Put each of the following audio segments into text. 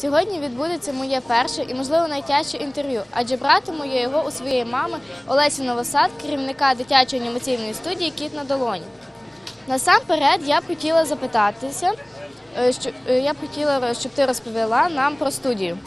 Сьогодні відбудеться моє перше і, можливо, найтяжче інтерв'ю, адже братиму я його у своєї мами Олесі Новосад, керівника дитячої анімаційної студії Кіт на долоні. Насамперед я б хотіла запитатися, е, що е, я б хотіла, щоб ти розповіла нам про студію.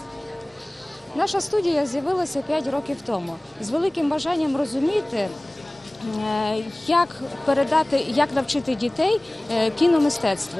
Наша студія з'явилася 5 років тому з великим бажанням розуміти, е, як передати, як навчити дітей е, кіномистецтву.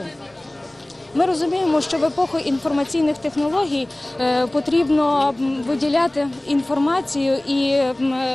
Ми розуміємо, що в епоху інформаційних технологій е, потрібно виділяти інформацію і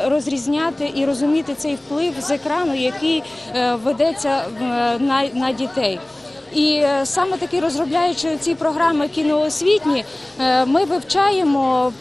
розрізняти і розуміти цей вплив з екрану, який е, ведеться на, на дітей. І е, саме таки розробляючи ці програми кіноосвітні, е, ми вивчаємо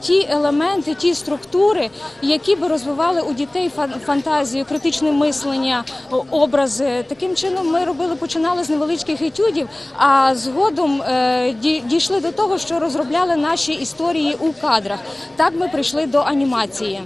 ті елементи, ті структури, які би розвивали у дітей фан- фантазію, критичне мислення, образи. Таким чином ми робили, починали з невеличких етюдів, а згодом е, дійшли до того, що розробляли наші історії у кадрах. Так ми прийшли до анімації.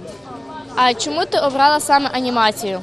А чому ти обрала саме анімацію?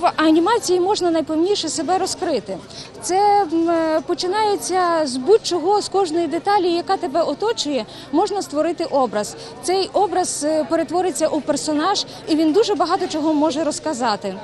В анімації можна найповніше себе розкрити. Це е, починається з будь-чого, з кожної деталі, яка тебе оточує, можна створити образ. Цей образ е, перетвориться у персонаж, і він дуже багато чого може розказати.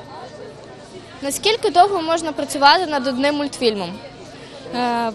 Наскільки довго можна працювати над одним мультфільмом? Е,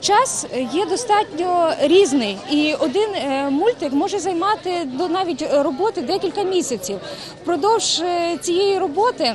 Час є достатньо різний, і один мультик може займати до навіть роботи декілька місяців. Впродовж цієї роботи.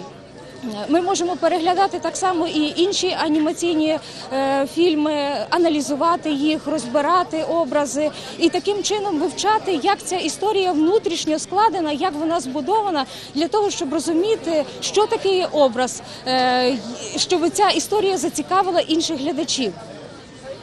Ми можемо переглядати так само і інші анімаційні е, фільми, аналізувати їх, розбирати образи і таким чином вивчати, як ця історія внутрішньо складена, як вона збудована, для того, щоб розуміти, що таке є образ, е, щоб ця історія зацікавила інших глядачів.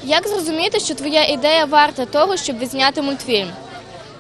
Як зрозуміти, що твоя ідея варта того, щоб відзняти мультфільм?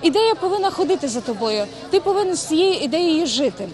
Ідея повинна ходити за тобою. Ти повинен з цією ідеєю жити.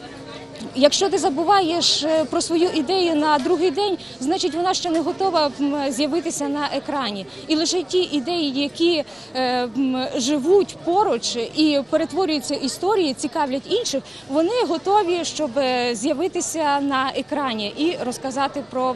Якщо ти забуваєш е, про свою ідею на другий день, значить вона ще не готова з'явитися на екрані. І лише ті ідеї, які е, живуть поруч і перетворюються історії, цікавлять інших, вони готові, щоб е, з'явитися на екрані і розказати про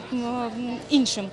іншим.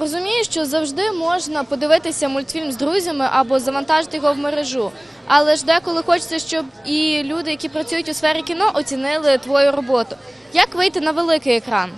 Розумію, що завжди можна подивитися мультфільм з друзями або завантажити його в мережу. Але ж деколи хочеться, щоб і люди, які працюють у сфері кіно, оцінили твою роботу. Як вийти на великий екран?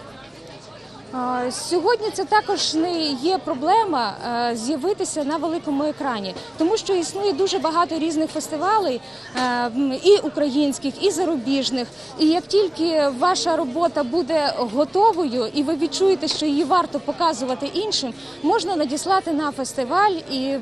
Сьогодні це також не є проблема е, з'явитися на великому екрані, тому що існує дуже багато різних фестивалей, е, і українських, і зарубіжних. І як тільки ваша робота буде готовою, і ви відчуєте, що її варто показувати іншим, можна надіслати на фестиваль і е,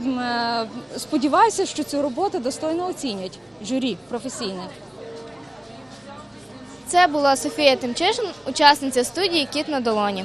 сподіваюся, що цю роботу достойно оцінять журі професійне. Це була Софія Тимчишин, учасниця студії Кіт на долоні.